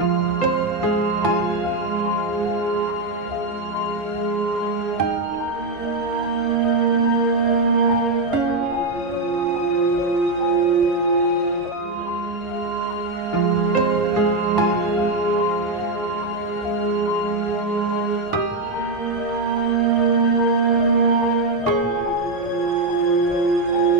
you